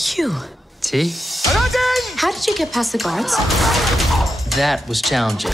You. T? How did you get past the guards? That was challenging.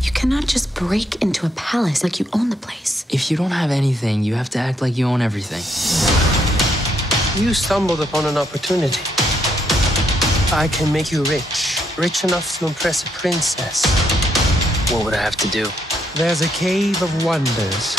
You cannot just break into a palace like you own the place. If you don't have anything, you have to act like you own everything. You stumbled upon an opportunity. I can make you rich, rich enough to impress a princess. What would I have to do? There's a cave of wonders.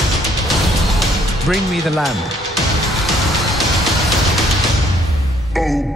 Bring me the lamp.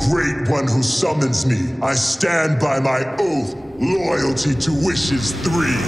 Great one who summons me, I stand by my oath, loyalty to wishes three.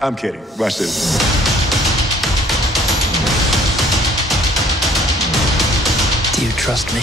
I'm kidding. Rush this. Do you trust me?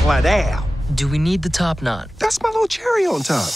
Pladale. Do we need the top knot? That's my little cherry on top.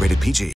Rated PG.